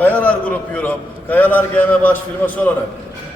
Kayalar Grup Europe, Kayalar GM baş firması olarak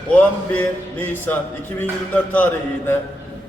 11 Nisan 2024 tarihinde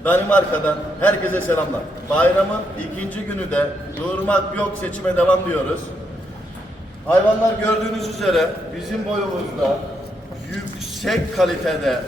Danimarka'dan herkese selamlar. Bayramın ikinci günü de durmak yok seçime devam diyoruz. Hayvanlar gördüğünüz üzere bizim boyumuzda yüksek kalitede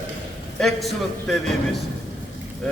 excellent dediğimiz eee,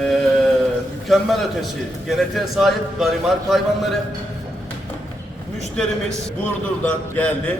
mükemmel ötesi genetiğe sahip Danimarka hayvanları. Müşterimiz Burdur'dan geldi.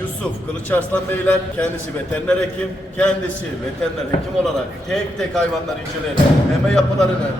Yusuf Kılıçarslan Beyler, kendisi veteriner hekim, kendisi veteriner hekim olarak tek tek hayvanları inceledi. Meme yapılarını,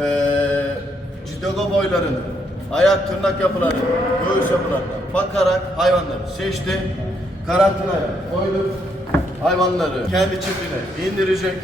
eee cidogo boylarını, ayak tırnak yapılarını, göğüs yapılarına bakarak hayvanları seçti. Karantinaya koydu. Hayvanları kendi çiftliğine indirecek.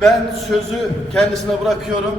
Ben sözü kendisine bırakıyorum.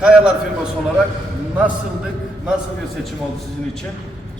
Kayalar firması olarak nasıldık, nasıl bir seçim oldu sizin için?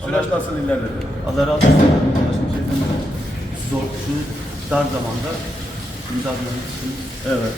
Süreç nasıl ilerledi? Allah razı olsun. Başka bir şey demiyorum. Zor, şu dar zamanda imzadınız için Evet.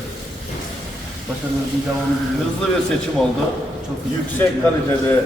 başarılarınızın devamını diliyorum. Hızlı bir seçim oldu. Çok hızlı Yüksek seçim. kalitede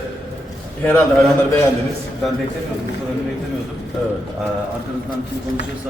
herhalde hayvanları beğendiniz. Ben beklemiyordum, bu kadarını beklemiyordum. Evet. Ee, arkanızdan kim konuşuyorsa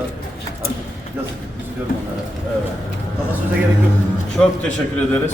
artık yazık, üzülüyorum onlara. Evet. Fazla söze gerek yok. Çok teşekkür ederiz.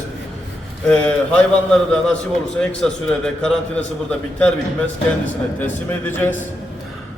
Ee, hayvanları da nasip olursa en kısa sürede karantinası burada biter bitmez kendisine teslim edeceğiz.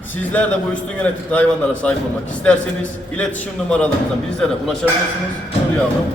Sizler de bu üstün yönetikli hayvanlara sahip olmak isterseniz iletişim numaralarından bizlere ulaşabilirsiniz. Nur yavrum.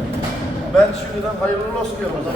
Ben şimdiden hayırlı olsun diyorum. Allah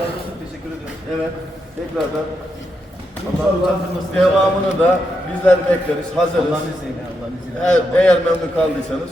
teşekkür ederim. Evet. Tekrardan. İnşallah devamını da bizler bekleriz. Hazırız. Allah'ın izniyle, Allah'ın izniyle. Eğer, eğer memnun kaldıysanız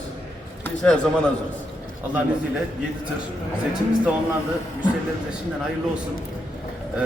biz her zaman hazırız. Allah'ın izniyle 7 tır seçimimiz tamamlandı. Müşterilerimize şimdiden hayırlı olsun. Ee,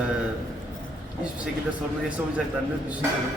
hiçbir şekilde sorunu yaşamayacaklarını düşünüyorum.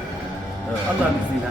Allah'ın izniyle.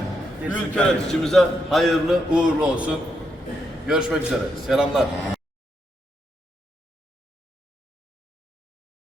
Gayet- yöneticimize hayırlı uğurlu olsun. Görüşmek üzere. Selamlar.